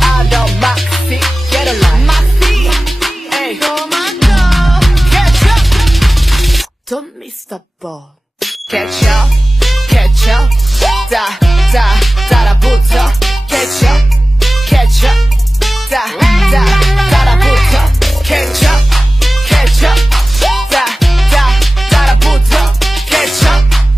I don't get a hey. Don't miss the ball. Catch up, catch up, die.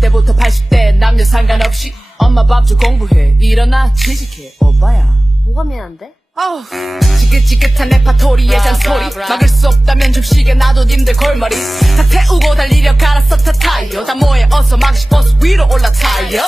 10대부터 80대 남녀 상관없이 엄마 밥 줘 공부해. 일어나 취직해. 오빠야. 뭐가 미안한데? Oh. 지긋지긋한 내 파토리의 잔소리. 막을 수 없다면 좀 쉬게. 놔둬 님들 골머리. 다 태우고 달리려 갈아서 타 타이어. 다 모여 어서 막 싶어서 위로 올라타요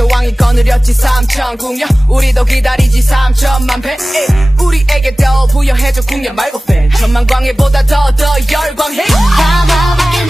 제왕이 거느렸지 삼천 궁녀 우리도 기다리지 삼천만 배 우리에게 더 부여해줘 궁녀 말고 배 천만 광해보다 더 더 열광해 밤 밤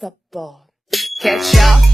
the ball. Catch up.